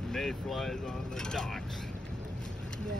mayflies on the docks. Yeah.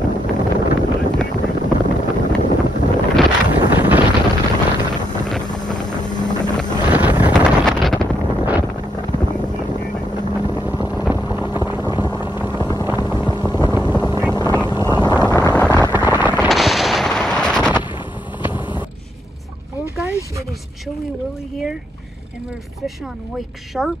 Well, guys, it is Chilly Willy here, and we're fishing on Lake Sharpe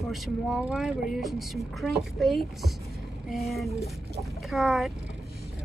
for some walleye. We're using some crankbaits, and we've caught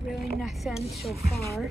really nothing so far.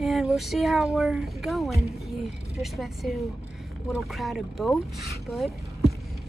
And we'll see how we're going. You just went through a little crowded boats, but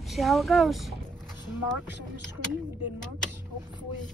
see how it goes. Some marks on the screen, good marks. Hopefully,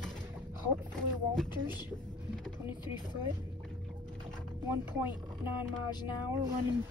hopefully Walters, 23 foot. 1.9 miles an hour running.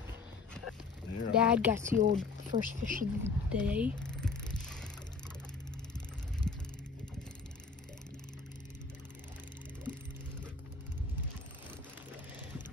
Yeah. Dad got the old first fish of the day.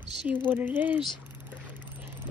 See what it is.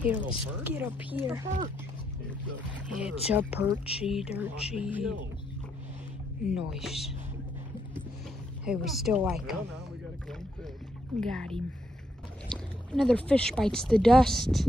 Here, let's get up here. It's a perchy, dirty. Nice. Hey, we still like him. now we got a clean fish. Got him. Another fish bites the dust.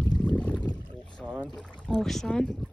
Old son. Oh, son.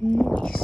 Nice.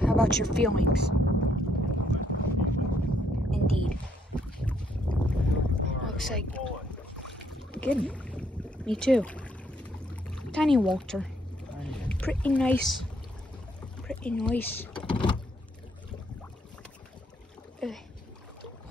How about your feelings? Indeed. Looks like good. Me too. Tiny Walter. Pretty nice. Pretty nice. Uh,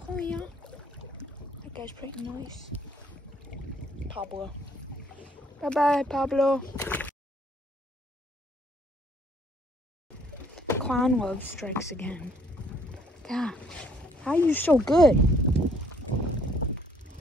oh yeah. That guy's pretty nice. Pablo. Bye bye, Pablo. Clown love strikes again. God, how are you so good?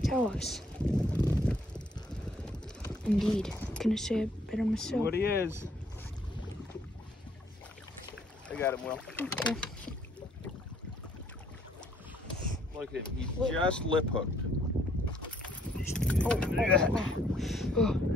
Tell us. Indeed. Can I say it better myself? what he is. I got him, Will. Okay. Look at him. He's Wait. just lip hooked. Oh, oh, oh. oh.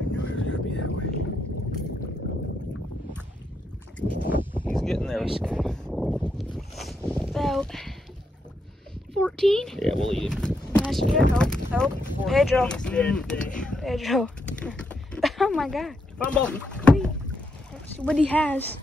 He's getting there. Nice. About 14? Yeah, we'll eat him. Nice good. Oh, oh. Pedro. Pedro. Oh my god. Fumble. Let's see what he has.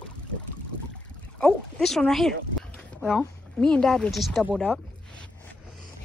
Oh, this one right here. Well, me and dad were just doubled up.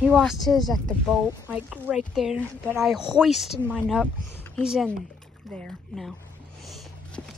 He lost his at the boat, like right there, but I hoisted mine up. He's in there now.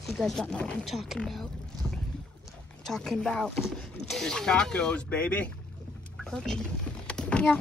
You guys don't know what I'm talking about. I'm talking about It's tacos, baby. perch. Yeah,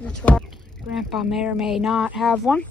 that's why Grandpa may or may not have one.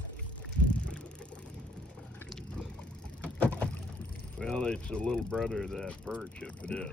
Well, it's a little brother of that perch, if it is.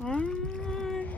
Um,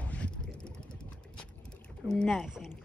nothing.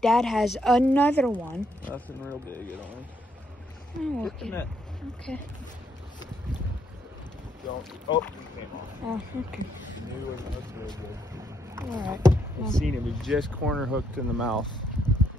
Dad has another one. Nothing real big at all. Oh, Hit okay. okay. Don't. Oh, he came off. Oh, okay. Knew it wasn't real good. All right. I've seen him. He just corner hooked in the mouth.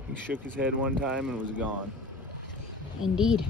He shook his head one time and was gone. Indeed.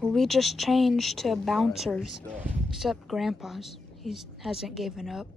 Well, we just changed to bouncers, except Grandpa's. He hasn't given up.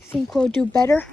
Think we'll do better?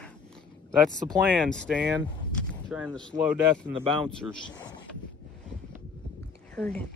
That's the plan, Stan. Trying to slow death in the bouncers. Heard it.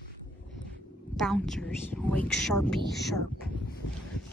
Bouncers. Wake Sharpie Sharp.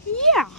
Yeah.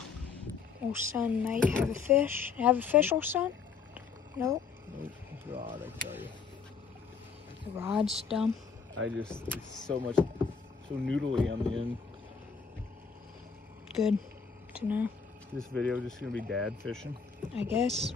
Old son might have a fish. Have a fish, old son? Nope. Nope. Rod, I tell you. The rod's dumb. I just, it's so much, so noodly on the end. Good to know, This video just gonna be dad fishing. I guess.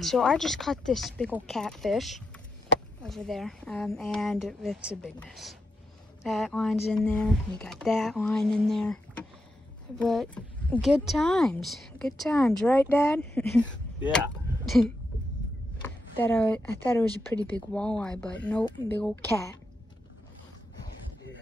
So I just caught this big old catfish over there, um, and it's a big mess. That line's in there. We got that line in there. But good times. Good times, right, Dad? Yeah. that I, I thought it was a pretty big walleye, but nope, big old cat. Yeah.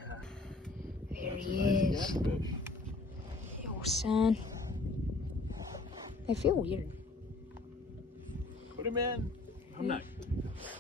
There he is. Yo, son. They feel weird. Put him in. I'm not.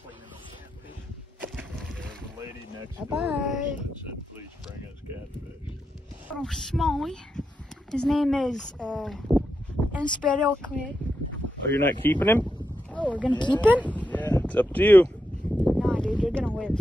cleaning up catfish. Oh, there's a lady next Bye door bye. that said, please bring us catfish. Little Smalley. His name is uh, Inspiro Clay. Oh, you're not keeping him? Oh, we're gonna keep him? Yeah. It's up to you. Nah, dude, you're gonna live.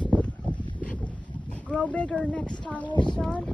Grow bigger next time, old son.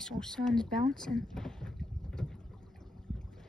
This old son's bouncing.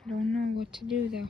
Don't know what to do though.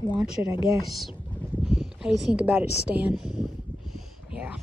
Watch it, I guess. How do you think about it, Stan? Yeah.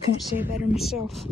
Couldn't say it better myself.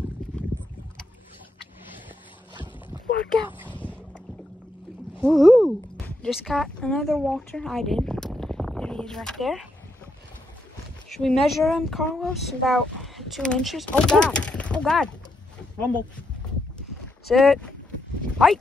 Workout. Woohoo! Just caught another Walter. I did. There he is right there. Should we measure him, Carlos? About two inches. Oh God! Oh God! Fumble. Sit. Height.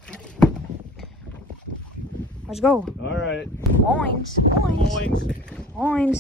Let's go. All right. Loins. Loins. Loins. Loins.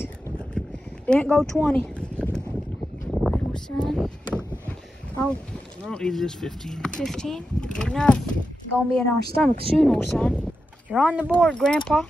Didn't go 20. Oh, son. Oh, No, he's just 15. 15? Good enough. Gonna be in our stomach soon, old son. You're on the board, Grandpa.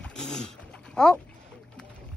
Oh.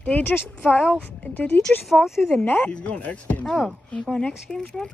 Did he just fall? Did he just fall through the net? He's going X Games. Oh, you going X games, man.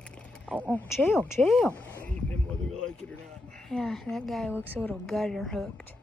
Oh, oh, chill, chill. Eating him whether you like it or not. Yeah, that guy looks a little gutter hooked.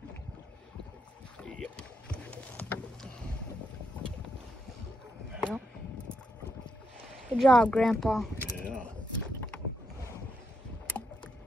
Yep. Well, good job, Grandpa. Yeah.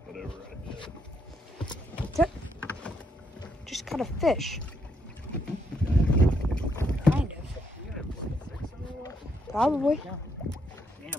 Whatever I did. Just caught a fish. Kind of. Probably.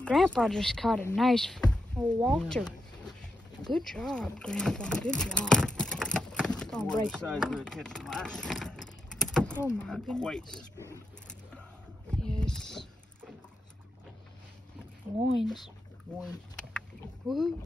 Grandpa just caught a nice old Walter. Good job, Grandpa. Good job. Gonna break the size of the catch last year. Oh my Not goodness. quite this big. Yes. Loins. Loins. Woohoo.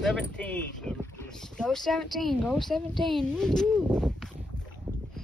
17. Go 17. Go 17. Woohoo.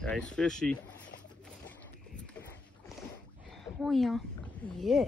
Nice fishy. Oh yeah. Yeah.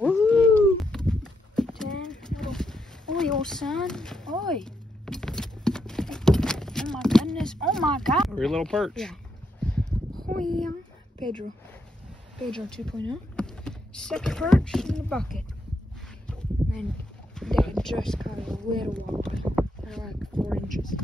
Woohoo. 10. Little. Son. Oi. Oh my goodness. Oh my god. Your little perch. Yeah. Oh yeah. Pedro. Pedro 2.0. Second perch in the bucket. And Dad just caught a little. They're like four inches.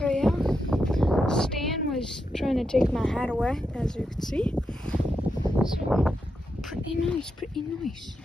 Oh yeah. Stan was trying to take my hat away, as you can see. So pretty nice, pretty nice.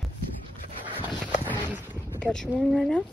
Catch one right now.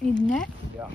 Need net. Yeah.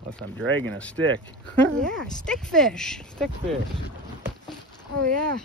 Unless I'm dragging a stick. yeah, stickfish. Stickfish. Oh yeah.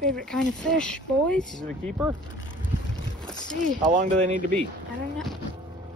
Favorite kind of fish, boys. Is it a keeper? Let's see. How long do they need to be? I don't know.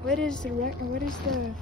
What is the rec- what is the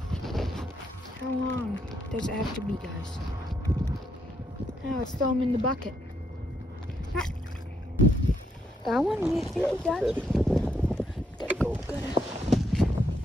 how long does it have to be, guys? Oh, let's throw them in the bucket. Ah. That one, yeah, throw it, guys. Gotta go, gotta.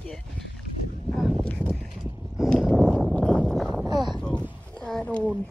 Yeah. Oh. oh, that old.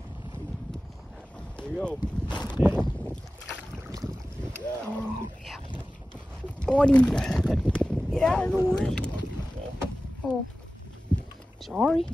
There you go. Oh, yeah. Got him. Get out of the way. Oh, sorry.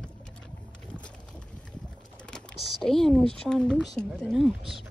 Stan was trying to do something else.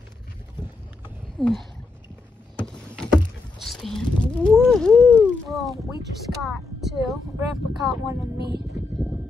Hmm. Stan. Woohoo! Well, we just caught two. Grandpa caught one and me.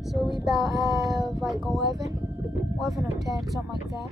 So we about have like 11, 11 or 10, something like that.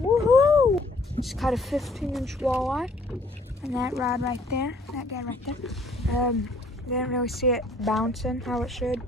Woohoo! Just caught a 15 inch walleye. And that rod right there, that guy right there. Um, didn't really see it bouncing how it should.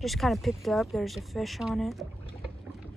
Just kind of picked up. There's a fish on it.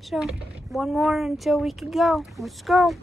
So, one more until we can go. Let's go.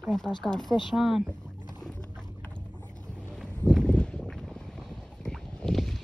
Grandpa's got a fish on.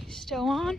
Still on.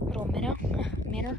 Little minnow. Minnow.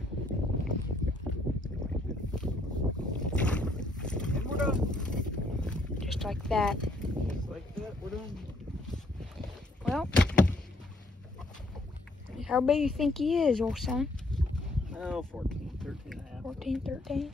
And we're done. Just like that. Just like that, we're done. Well, how big do you think he is, old son? Oh, 14, 13 and a half. 14, 13?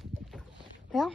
Well,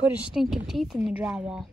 put his stinking teeth in the drywall.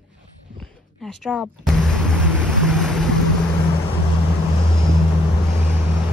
Nice job.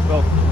Go.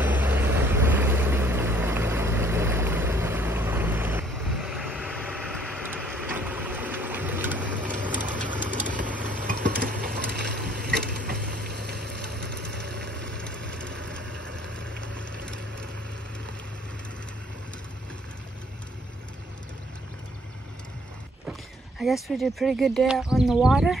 I guess we did a pretty good day out on the water.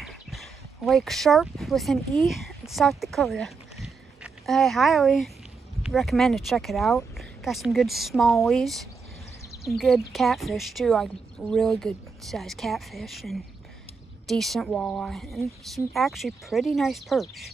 Lake Sharpe with an E in South Dakota. I highly recommend to check it out. Got some good smallies and good catfish too, like really good sized catfish and decent walleye and some actually pretty nice perch.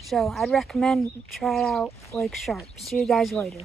So I'd recommend try out Lake Sharpe. See you guys later.